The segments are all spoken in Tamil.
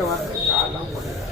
அடுத்த வாரத்துக்கு காலெல்லாம் போடுங்க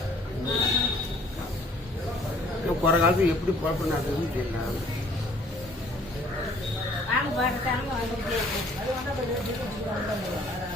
இன்னும் குறை காலத்துக்கு எப்படி குழப்பம் நடக்குதுன்னு தெரியல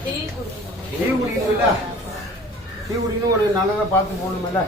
டீ குடிக்கணும். டீ குடிக்கணும் ஒரு நல்லதாக பார்த்து போகணுமில்ல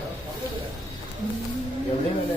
எப்படியும் இல்லை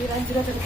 你来你知这个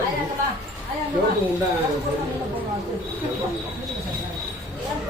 哎呀什么哎呀什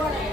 么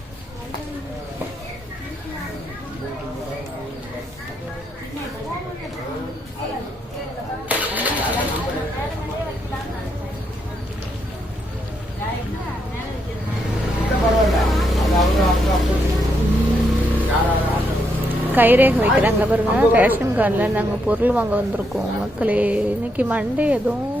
கைரேகை வைக்கிறாங்க பாருங்க. ரேஷன் கார்டில் நாங்கள் பொருள் வாங்க வந்திருக்கோம். மக்களே இன்னைக்கு மண்டே எதுவும்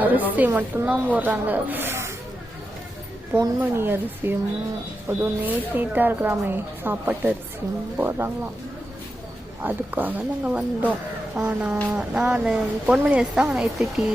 அரிசி மட்டும்தான் போடுறாங்க. பொன்மணி அரிசியும் அதுவும் நீட் நீட்டாக இருக்கிறாமே சாப்பாட்டு அரிசியும் போடுறாங்களாம் அதுக்காக நாங்கள் வந்தோம். ஆனால் நான் பொன்மணி அரிசி தான் நேற்றுக்கு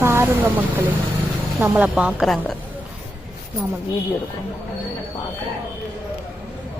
பாருங்க மக்களே நம்மளை பார்க்குறாங்க நாம வீடியோ எடுக்கிறோம் நம்மளை பார்க்குறாங்க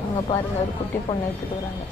அங்கே பாருங்க ஒரு குட்டி பொண்ணு எடுத்துட்டு வராங்க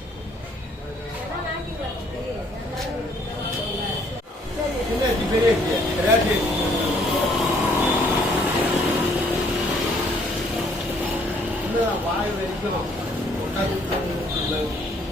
வாய் வெடிக்கணும்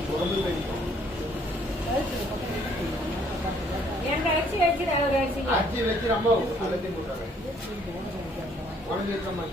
உடம்பு எங்க அரிசி வைக்கிற ஒரு அரிசி அரிசி வச்சு ரொம்ப எல்லாத்தையும் போட்டாங்க. உடம்பு இருக்கமா,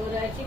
ஒரு அரிசி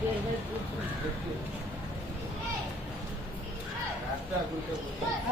பேர்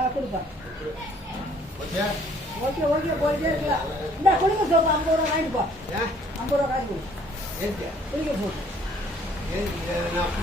கொடுப்பா. ஓகே? ஓகே போயிட்டே இருக்கலாம் இந்த ஐம்பது ரூபா வாங்கிட்டு போ ஐம்பது ரூபா காசு நான்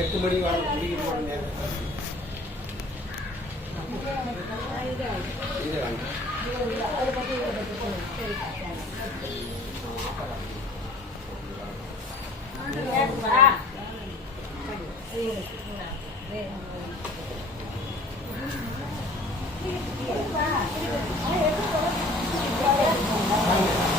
எட்டு மணி வர முடியும் போன நேரம் இது வாங்க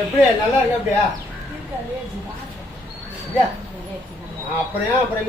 எப்படி? நல்லா இருக்கு அப்படியா? அப்புறம் அப்புறம்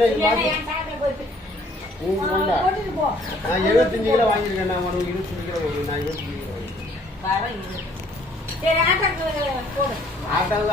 நான் எழுபத்தஞ்சு கிலோ வாங்கியிருக்கேன் நான் உனக்கு இருபத்தஞ்சு கிலோ வாங்கி நான் எழுபத்தஞ்சு கிலோ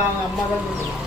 அவங்க அம்மா தான் கொடுக்கணும்.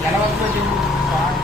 இலவசமா செஞ்சு கொடுப்பாங்க.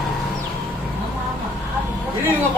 இது இவங்க